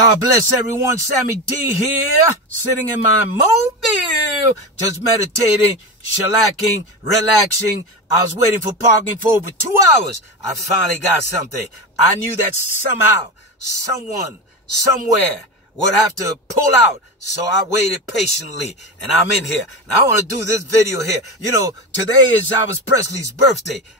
God bless everyone. Sammy D here, sitting in my mobile, just meditating, shellacking, relaxing. I was waiting for parking for over two hours. I finally got something. I knew that somehow, someone, somewhere would have to pull out. So I waited patiently and I'm in here. And I want to do this video here. You know, today is Elvis Presley's birthday.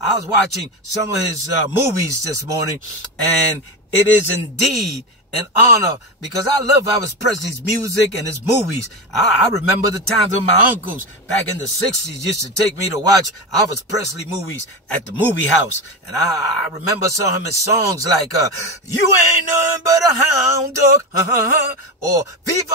I was watching some of his uh, movies this morning and it is indeed an honor because I love Elvis Presley's music and his movies. I, I, remember the times when my uncles back in the 60s used to take me to watch Elvis Presley movies at the movie house. And I, I remember some of his songs like, uh, You Ain't Nothing But a Hound Dog, or Viva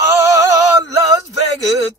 Las Vegas,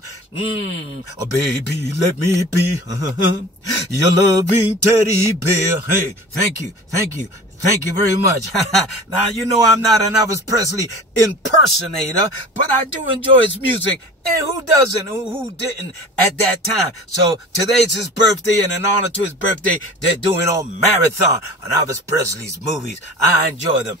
mm, oh, baby, let me be your loving teddy bear. Hey, thank you, thank you. Thank you very much. now, you know I'm not an Elvis Presley impersonator, but I do enjoy his music. And who doesn't? Who, didn't at that time? So today's his birthday, and in honor to his birthday, they're doing a marathon on Elvis Presley's movies. I enjoy them.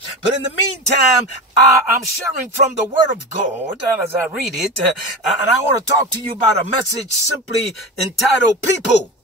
But in the meantime, I, am sharing from the Word of God as I read it, uh, and I want to talk to you about a message simply entitled People.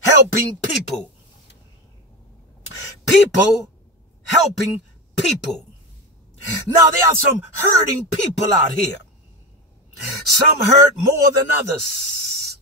Helping People people helping people. Now, there are some hurting people out here. Some hurt more than others.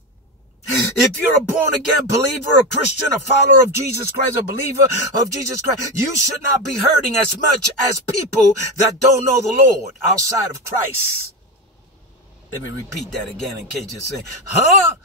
If you're a born again believer, a Christian, a follower of Jesus Christ, a believer of Jesus Christ, you should not be hurting as much as people that don't know the Lord outside of Christ. Let me repeat that again in case you're saying, huh?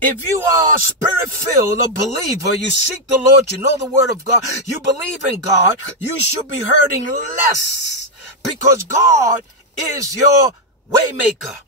If you are spirit filled, a believer, you seek the Lord, you know the word of God, you believe in God, you should be hurting less because God is your waymaker.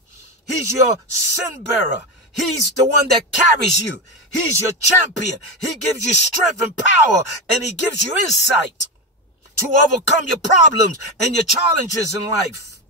He's your sin bearer. He's the one that carries you. He's your champion. He gives you strength and power and he gives you insight to overcome your problems and your challenges in life.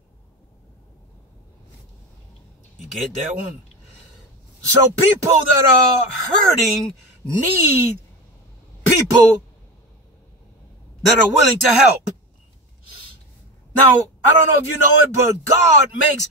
You get that one? So people that are hurting need people that are willing to help. Now, I don't know if you know it, but God makes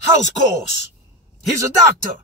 house calls. He's a doctor,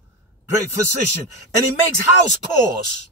great physician, and he makes house calls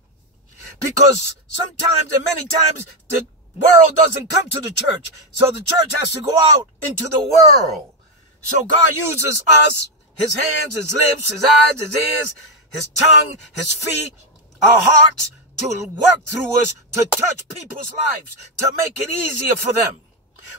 because sometimes and many times the world doesn't come to the church. So the church has to go out into the world. So God uses us his hands, his lips, his eyes, his ears, his tongue, his feet, our hearts to work through us to touch people's lives, to make it easier for them.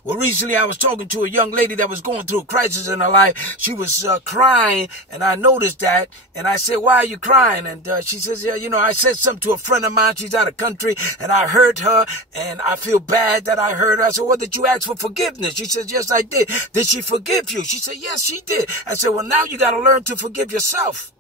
Well, recently I was talking to a young lady that was going through a crisis in her life. She was uh, crying, and I noticed that. And I said, "Why are you crying?" And uh, she says, "Yeah, you know, I said something to a friend of mine. She's out of country, and I hurt her, and I feel bad that I hurt her." I said, "Well, did you ask for forgiveness?" She says, "Yes, I did." Did she forgive you? She said, "Yes, she did." I said, "Well, now you got to learn to forgive yourself.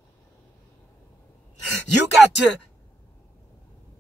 You got to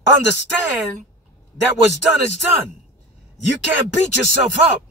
understand that what's done is done." You can't beat yourself up.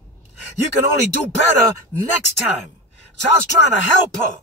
You can only do better next time. So I was trying to help her.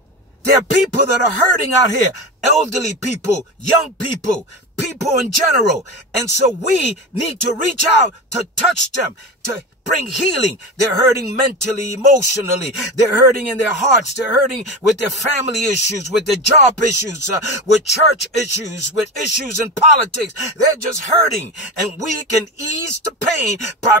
There are people that are hurting out here. Elderly people, young people, people in general. And so we need to reach out to touch them, to bring healing. They're hurting mentally, emotionally. They're hurting in their hearts. They're hurting with their family issues, with their job issues, uh, with church issues, with issues in politics. They're just hurting. And we can ease the pain by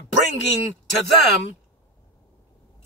bringing to them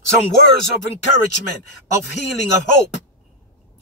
some words of encouragement, of healing, of hope.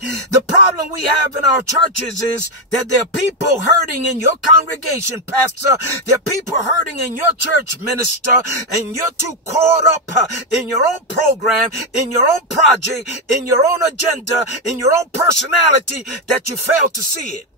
The problem we have in our churches is that there are people hurting in your congregation, pastor. There are people hurting in your church, minister, and you're too caught up uh, in your own program, in your own project, in your own agenda, in your own personality that you fail to see it.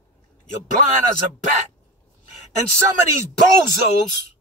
You're blind as a bat. And some of these bozos,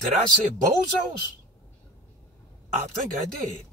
did I say bozos? I think I did.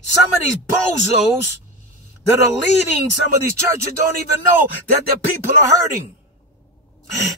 Some of these bozos that are leading some of these churches don't even know that their people are hurting.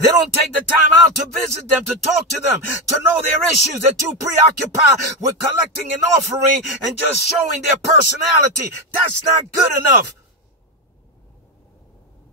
They don't take the time out to visit them, to talk to them, to know their issues. They're too preoccupied with collecting an offering and just showing their personality. That's not good enough.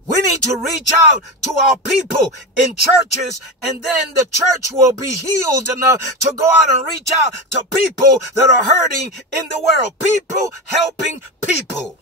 We need to reach out to our people in churches and then the church will be healed enough to go out and reach out to people that are hurting in the world. People helping people.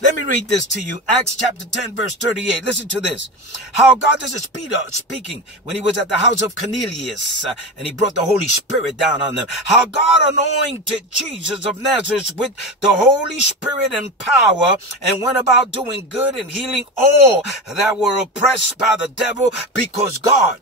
Let me read this to you. Acts chapter 10, verse 38. Listen to this. How God, this is Peter speaking when he was at the house of Cornelius uh, and he brought the Holy Spirit down on them. How God anointed Jesus of Nazareth with the Holy Spirit and power and went about doing good and healing all that were oppressed by the devil because God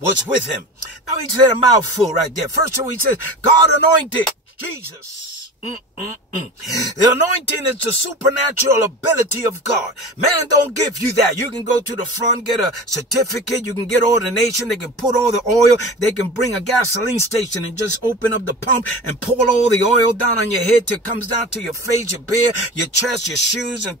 was with him. Now he said a mouthful right there. First of all, he says, God anointed Jesus The anointing is the supernatural ability of God. Man don't give you that. You can go to the front, get a certificate. You can get ordination. They can put all the oil. They can bring a gasoline station and just open up the pump and pour all the oil down on your head till it comes down to your face, your beard, your chest, your shoes, and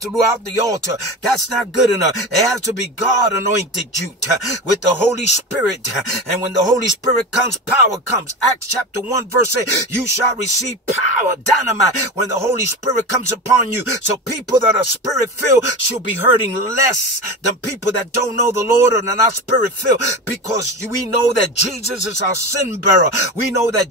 throughout the altar. That's not good enough. It has to be God anointed you with the Holy Spirit. And when the Holy Spirit comes, power comes. Acts chapter 1 verse 8, you shall receive power dynamite when the Holy Spirit comes upon you. So people that are spirit filled should be hurting less than people that don't know the Lord or are not spirit filled because we know that Jesus is our sin bearer. We know that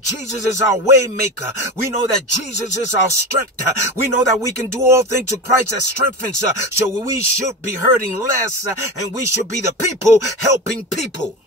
Jesus is our way maker. We know that Jesus is our strength. We know that we can do all things to Christ that strengthens us. So we should be hurting less and we should be the people helping people.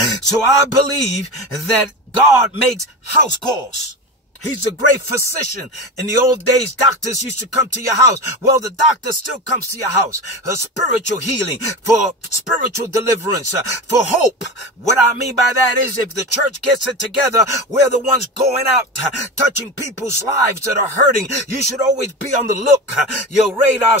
So I believe that God makes house calls. He's a great physician. In the old days, doctors used to come to your house. Well, the doctor still comes to your house. For spiritual healing, for spiritual deliverance, uh, for hope. What I mean by that is if the church gets it together, we're the ones going out, uh, touching people's lives that are hurting. You should always be on the look. Uh, your radar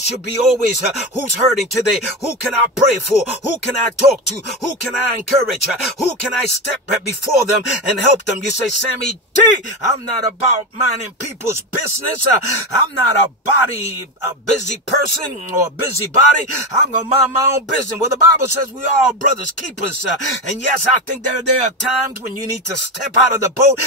should be always, who's hurting today? Who can I pray for? Who can I talk to? Who can I encourage? Who can I step before them and help them? You say, Sammy D, I'm not a about minding people's business. Uh, I'm not a body, a busy person or a busybody. I'm going to mind my own business. Well, the Bible says we are brothers keepers. Uh, and yes, I think there, there are times when you need to step out of the boat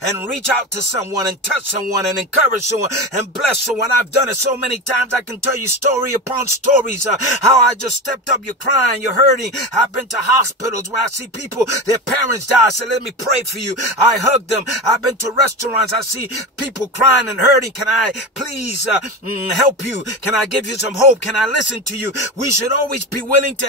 and reach out to someone and touch someone and encourage someone and bless someone. I've done it so many times. I can tell you story upon stories. Uh, how I just stepped up. You're crying. You're hurting. I've been to hospitals where I see people, their parents die. I said, let me pray for you. I hug them. I've been to restaurants. I see see people crying and hurting. Can I please uh, mm, help you? Can I give you some hope? Can I listen to you? We should always be willing to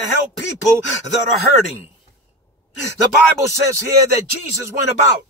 help people that are hurting. The Bible says here that Jesus went about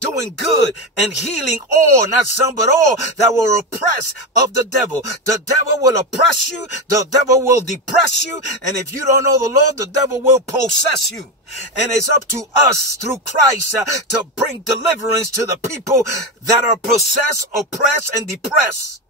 doing good and healing all, not some, but all that were oppressed of the devil. The devil will oppress you. The devil will depress you. And if you don't know the Lord, the devil will possess you. And it's up to us through Christ uh, to bring deliverance to the people that are possessed, oppressed, and depressed.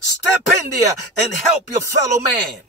Step in there and help your fellow man.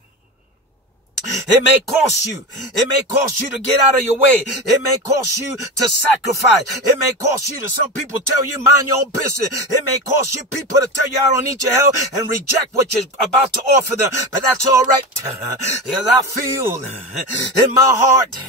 It may cost you. It may cost you to get out of your way. It may cost you to sacrifice. It may cost you to some people tell you mind your own business. It may cost you people to tell you I don't need your help and reject what you're about to offer them. But that's all right. Because I feel in my heart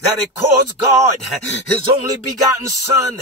that it caused God his only begotten son.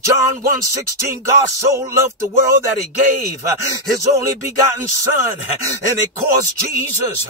John 1:16 God so loved the world that he gave his only begotten son. And it caused Jesus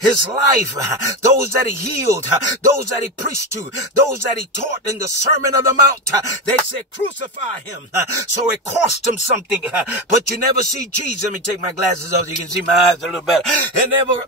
his life those that he healed, those that he preached to, those that he taught in the Sermon of the Mount, they said, crucify him. So it cost him something, but you never see Jesus. Let me take my glasses off so you can see my eyes a little better. It never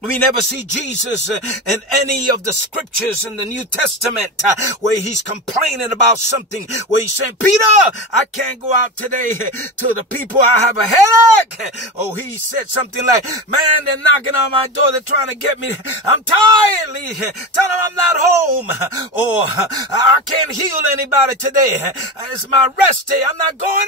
we never see Jesus uh, in any of the scriptures in the New Testament uh, where he's complaining about something, where he's saying, Peter, I can't go out today to the people. I have a headache. Oh, he said something like, man, they're knocking on my door. They're trying to get me. I'm tired. Tell them I'm not home. Or I can't heal anybody today. It's my rest day. I'm not going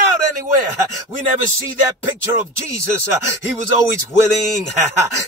out anywhere. We never see that picture of Jesus. He was always willing.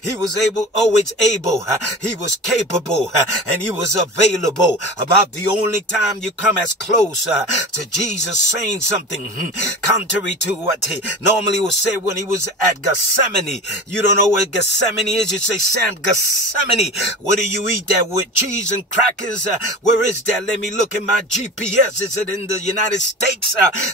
He was able always able, he was capable, and he was available. About the only time you come as close uh, to Jesus saying something hmm, contrary to what he normally would say when he was at Gethsemane. You don't know where Gethsemane is, you say, Sam, Gethsemane. What do you eat that with cheese and crackers? Uh, where is that? Let me look at my GPS. Is it in the United States? Uh,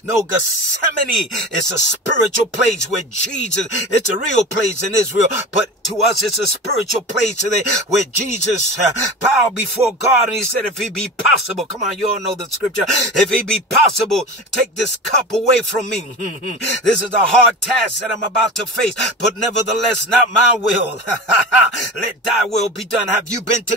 no, Gethsemane is a spiritual place where Jesus, it's a real place in Israel, but to us it's a spiritual place today where Jesus uh, bowed before God and he said, if it be possible, come on, you all know the scripture, if it be possible, take this cup away from me. this is a hard task that I'm about to face, but nevertheless, not my will. Let thy will be done. Have you been to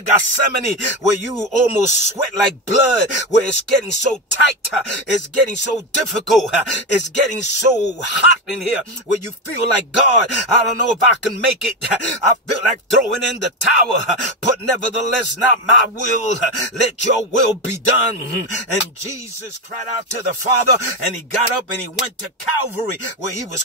Gethsemane where you almost sweat like blood, where it's getting so tight, it's getting so difficult, it's getting so hot in here, where you feel like God, I don't know if I can make it. I feel like throwing in the tower, but nevertheless, not my will. Let your will be done. And Jesus cried out to the Father, and he got up and he went to Calvary, where he was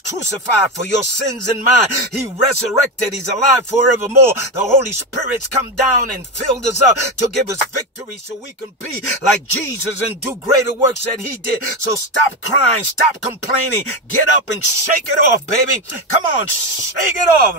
crucified for your sins mine. He resurrected. He's alive forevermore. The Holy Spirit's come down and filled us up to give us victory so we can be like Jesus and do greater works that he did. So stop crying, stop complaining, get up and shake it off, baby. Come on, shake it off.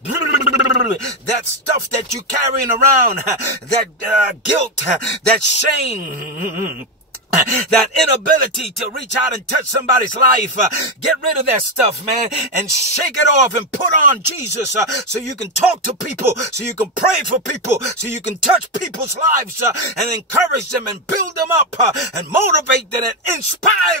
That stuff that you're carrying around, that uh, guilt, that shame, that inability to reach out and touch somebody's life. Uh, get rid of that stuff, man, and shake it off and put on Jesus uh, so you can talk to people, so you can pray for people, so you can touch people's lives uh, and encourage them and build them up uh, and motivate them and inspire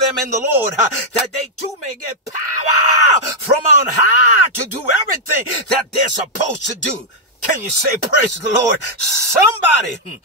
them in the Lord uh, that they too may get power from on high to do everything that they're supposed to do. Can you say praise the Lord? Somebody,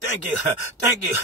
thank you, thank you.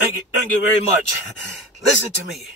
Thank you, thank you very much. Listen to me.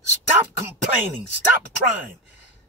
Stop complaining. Stop crying.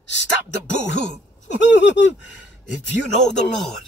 Stop the boo-hoo. if you know the Lord,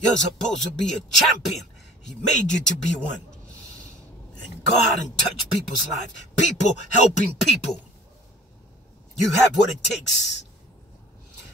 you're supposed to be a champion. He made you to be one. And go out and touch people's lives. People helping people. You have what it takes.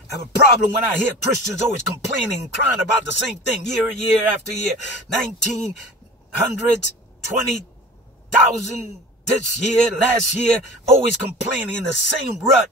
I have a problem when I hear Christians always complaining and crying about the same thing year year after year. 1900s, 20,000 this year, last year, always complaining in the same rut.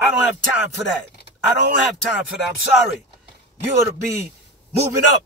I don't have time for that. I don't have time for that. I'm sorry. You ought to be moving up,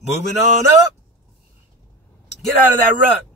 moving on up. Get out of that rut.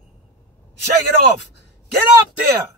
Shake it off. Get up there.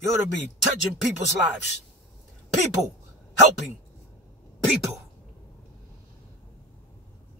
You ought to be touching people's lives. People helping people.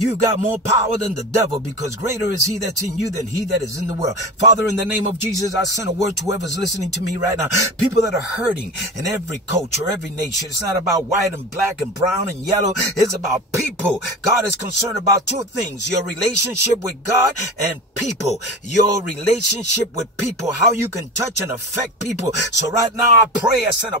You got more power than the devil because greater is he that's in you than he that is in the world. Father, in the name of Jesus, I send a word to whoever's listening to me right now. People that are hurting in every culture, every nation. It's not about white and black and brown and yellow. It's about people. God is concerned about two things. Your relationship with God and people. Your relationship with people. How you can touch and affect people. So right now I pray, I send a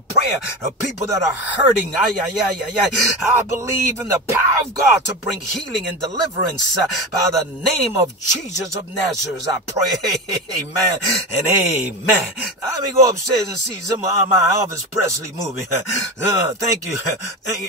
prayer of people that are hurting. Ay, ay, ay, ay, ay. I believe in the power of God to bring healing and deliverance uh, by the name of Jesus of Nazareth. I pray, amen and amen. Let me go upstairs and see some of my Elvis Presley movie. Uh, thank you. Thank you.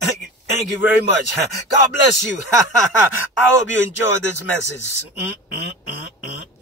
Thank you. Thank you very much. God bless you. I hope you enjoyed this message. Mm -mm -mm